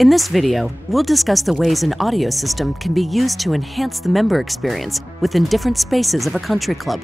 In this video, we'll discuss the ways an audio system can be used to enhance the member experience within different spaces of a country club.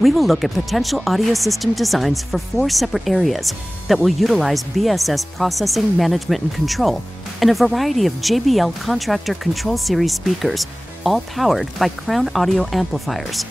We will look at potential audio system designs for four separate areas that will utilize BSS processing, management, and control, and a variety of JBL Contractor Control Series speakers, all powered by Crown Audio amplifiers.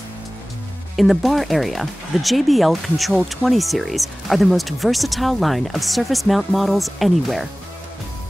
In the bar area, the JBL Control 20 series are the most versatile line of surface mount models anywhere.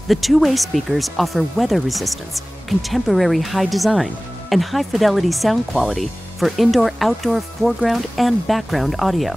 The two-way speakers offer weather resistance, contemporary high design, and high fidelity sound quality for indoor-outdoor foreground and background audio.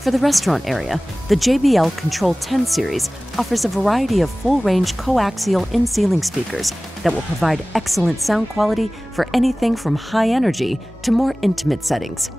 For the restaurant area, the JBL Control 10 series offers a variety of full-range coaxial in-ceiling speakers that will provide excellent sound quality for anything from high energy to more intimate settings.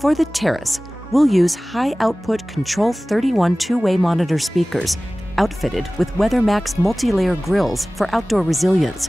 For the terrace, we'll use high output Control 31 two way monitor speakers outfitted with WeatherMax multi layer grills for outdoor resilience,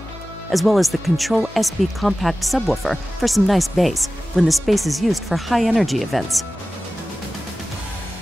as well as the Control SB compact subwoofer for some nice bass when the space is used for high energy events.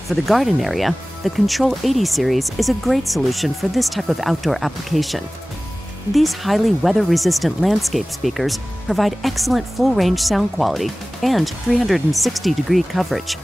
For the garden area, the Control 80 series is a great solution for this type of outdoor application. These highly weather resistant landscape speakers provide excellent full range sound quality and 360 degree coverage.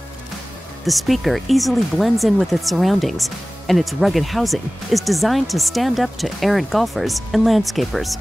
The speaker easily blends in with its surroundings, and its rugged housing is designed to stand up to errant golfers and landscapers.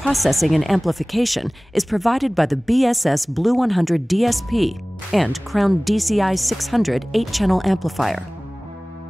Processing and amplification is provided by the BSS BLU-100 DSP and Crown DCI 600 8 channel amplifier.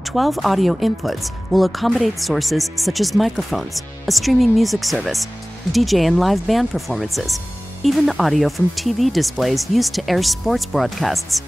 12 audio inputs will accommodate sources such as microphones, a streaming music service, DJ and live band performances, even the audio from TV displays used to air sports broadcasts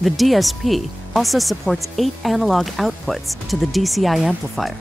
the DSP also supports eight analog outputs to the DCI amplifier.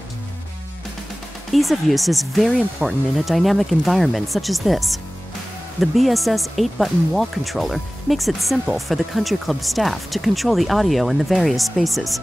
Ease of use is very important in a dynamic environment such as this. The BSS 8-button wall controller makes it simple for the country club staff to control the audio in the various spaces.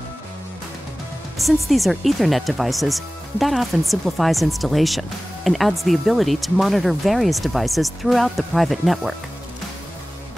Since these are Ethernet devices, that often simplifies installation and adds the ability to monitor various devices throughout the private network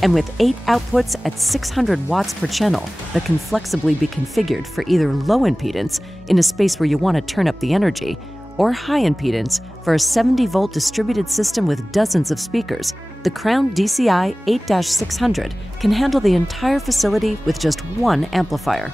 and with eight outputs at 600 watts per channel that can flexibly be configured for either low impedance in a space where you want to turn up the energy, or high impedance for a 70 volt distributed system with dozens of speakers, the Crown DCI 8 600 can handle the entire facility with just one amplifier.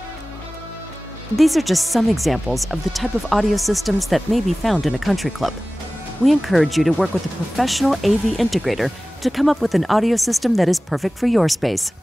These are just some examples of the type of audio systems that may be found in a country club. We encourage you to work with a professional AV integrator to come up with an audio system that is perfect for your space.